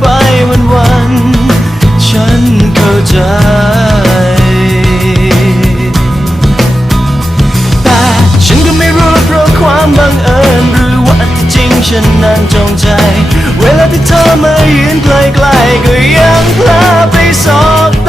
ไปวันวันๆฉันเข้าใจ แต่ฉันก็ไม่รู้เพราะความบังเอิญหรือว่าที่จริงฉันนั้นจงใจ เวลาที่เธอมายืนใกล้ๆก็ยังพลาดไปสอบ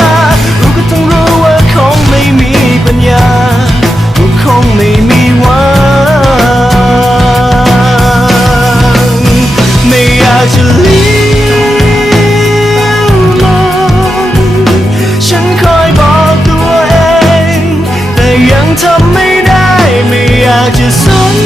ทำไม่ได้ไม่อยากจะสน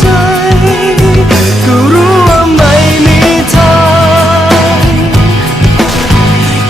ใจ ก็รู้ว่าไม่มีทาง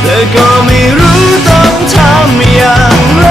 แต่ก็ไม่รู้ต้องทำอย่างไร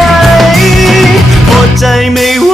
อดใจไม่ไหว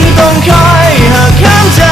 ฉันต้องคอยหักข้ามใจ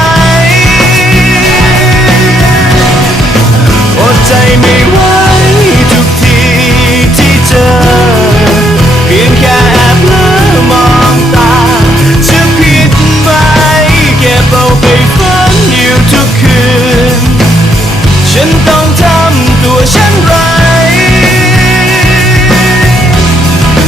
อดใจไม่ไหว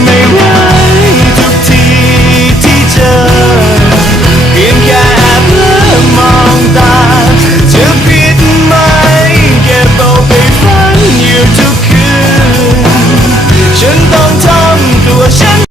美梦。